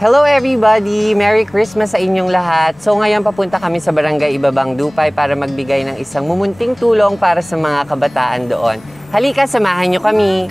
Hello everybody! Merry Christmas sa inyong lahat. So ngayon papunta kami sa Barangay Ibabang Dupay para magbigay ng isang mumunting tulong para sa mga kabataan doon. Halika, samahan nyo kami!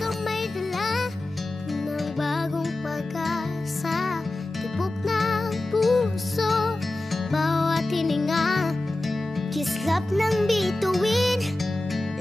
Kislap ng bituin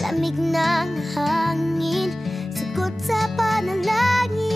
Lamig ng hangin Sagot sa panalangin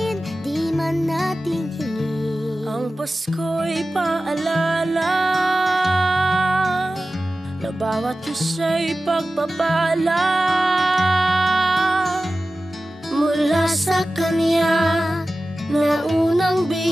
Ang Pasko'y paalala Na bawat isa'y pagpapala. Mula sa Kanya Na unang biyaya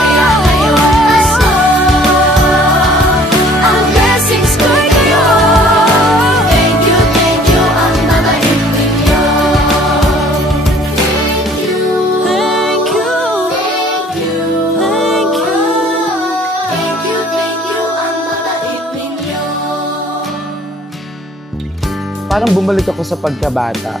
parang bumalik ako sa pagkabata.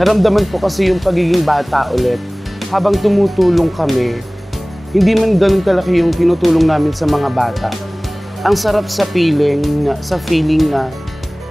Naramdaman ko kasi yung pagiging bata ulit. Habang tumutulong kami, hindi man ganun kalaki yung tinutulong namin sa mga bata. Ang sarap sa feeling, na- sa feeling na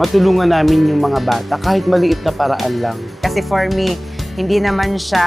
matulungan namin yung mga bata kahit maliit na paraan lang. Kasi for me, hindi naman siya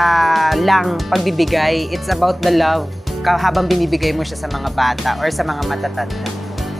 lang pagbibigay. It's about the love ka- habang binibigay mo siya sa mga bata or sa mga matatanda.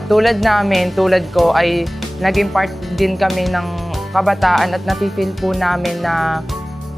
tulad namin, tulad ko ay naging part din kami ng kabataan at nafe-feel po namin na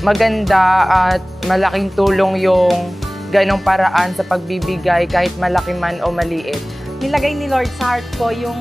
maganda at malaking tulong yung ganong paraan sa pagbibigay kahit malaki man o maliit. nilagay ni Lord sa heart ko yung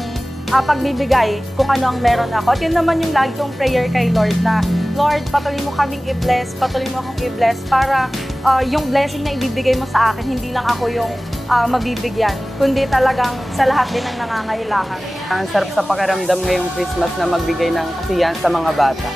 ah, pagbibigay kung ano ang meron ako. At yun naman yung lagi kong prayer kay Lord na, Lord, patuloy mo kaming i-bless, patuloy mo akong i-bless para ah, yung blessing na ibibigay mo sa akin, hindi lang ako yung ah, mabibigyan, kundi talagang sa lahat din ng nangangailangan. Ang sarap sa pakiramdam ngayong Christmas na magbigay ng kasiyahan sa mga bata.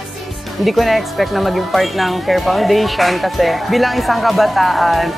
hindi ko na-expect na maging part ng Care Foundation kasi bilang isang kabataan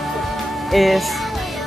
is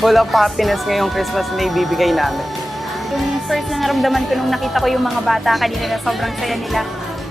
full of happiness ngayong Christmas na ibibigay namin. Yung first na naramdaman ko nung nakita ko yung mga bata kanina na sobrang saya nila,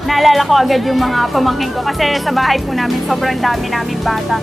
naalala ko agad yung mga pamangkin ko kasi sa bahay po namin sobrang dami namin bata.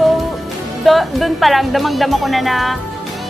So, do, dun pa lang, damang-dama ko na na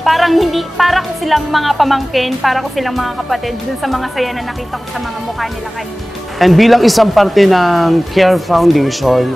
parang hindi, para ko silang mga pamangkin, para ko silang mga kapatid dun sa mga saya na nakita ko sa mga mukha nila kanina. And bilang isang parte ng Care Foundation,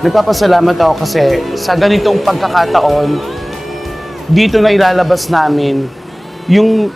nagpapasalamat ako kasi sa ganitong pagkakataon, dito na ilalabas namin yung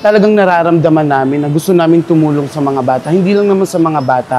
talagang nararamdaman namin na gusto namin tumulong sa mga bata. Hindi lang naman sa mga bata,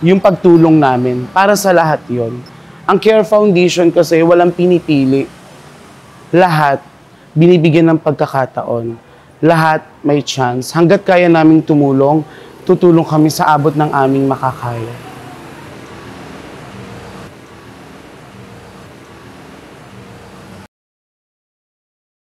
yung pagtulong namin. Para sa lahat yon. Ang Care Foundation kasi walang pinipili. Lahat binibigyan ng pagkakataon. Lahat may chance. Hanggat kaya naming tumulong, tutulong kami sa abot ng aming makakaya.